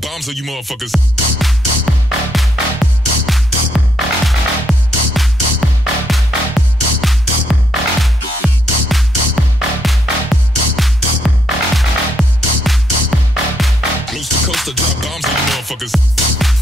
bombs on you motherfuckers. Coast to drop bombs on you motherfuckers.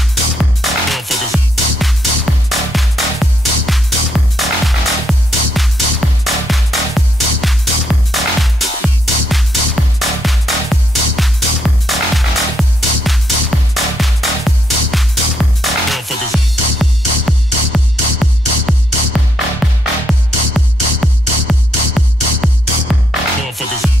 motherfuckers.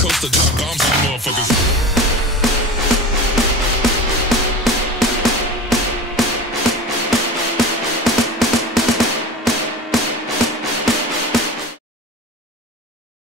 Coast to drop bombs on motherfuckers.